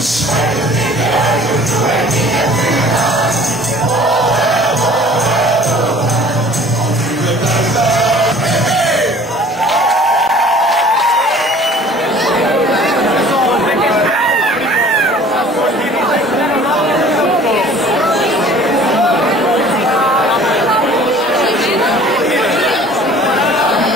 Saturday.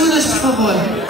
ajudas, por favor.